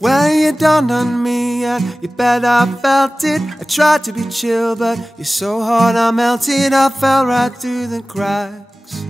you dawned on me, and you bet I felt it. I tried to be chill, but you're so hard I melted. I fell right through the cracks.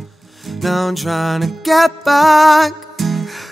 Now I'm trying to get back.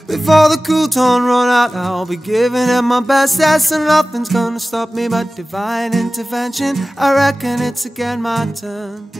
Before the cool tone run out, I'll be giving it my best. Yes, and nothing's gonna stop me but divine intervention. I reckon it's again my turn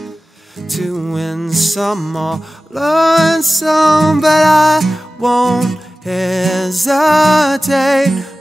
to win some or learn some, but I won't hesitate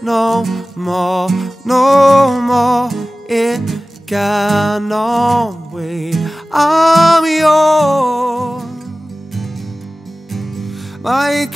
no more, no more. It cannot wait. I'm yours. My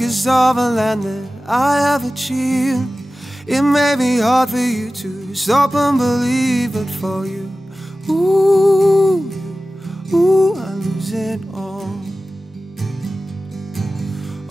a land that I have achieved. It may be hard for you to stop and believe, but for you, ooh, ooh, I lose it all.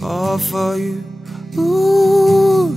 All for you, ooh,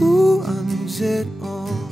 ooh, I lose it all.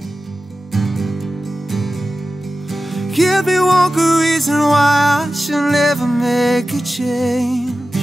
Give me one good reason why I should never make a change.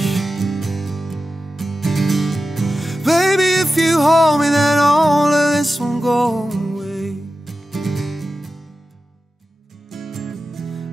Baby, if you hold me, then all of this won't go away.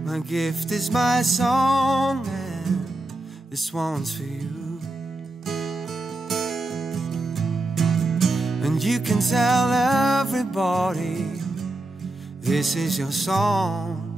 My gift is my song, and this one's for you. And you can tell everybody this is your song.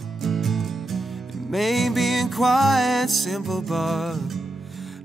It may be in quiet, simple, but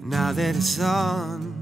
now that it's done.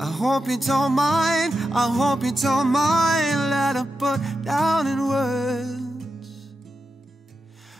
I hope you don't mind, I hope you don't mind Let her put down in words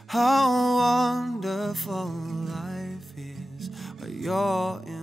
How wonderful life is you're in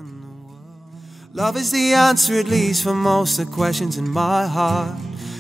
Love is the answer at least for most of the questions in my heart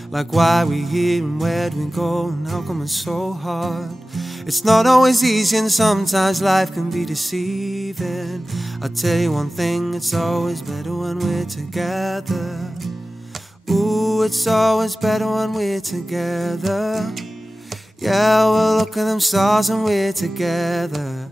Like why we here and where do we go and how come it's so hard it's not always easy and sometimes life can be deceiving. I'll tell you one thing, it's always better when we're together. Ooh, it's always better when we're together. Yeah, we'll look at them stars and we're together.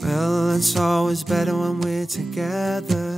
Well, it's always better when we're together.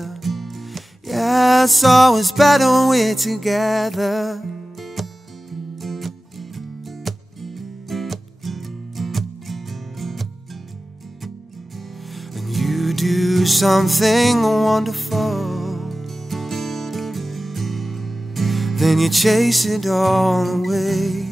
Yeah, it's always better when we're together. And You do something wonderful. Then you chase it all away.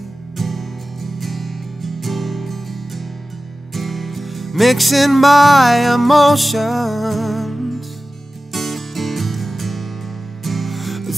Mixing my emotions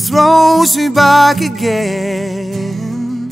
throws me back again.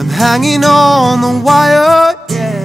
I'm hanging on the wire, yeah.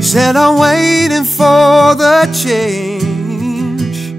Said I'm waiting for the change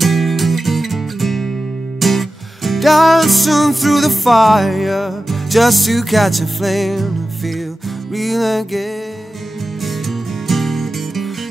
Dancing through the fire Just to catch a flame and feel real again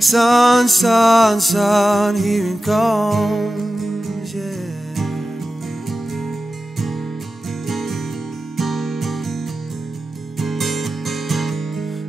Sun, sun, sun, here it comes, yeah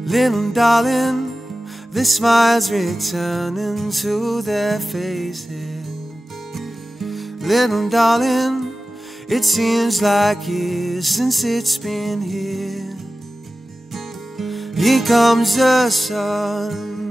Little darling the smiles returning to their faces. Little darling, it seems like years since it's been here. Here comes the sun,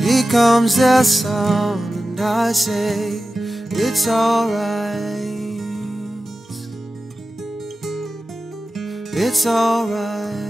here comes the sun, and I say it's alright. It's alright.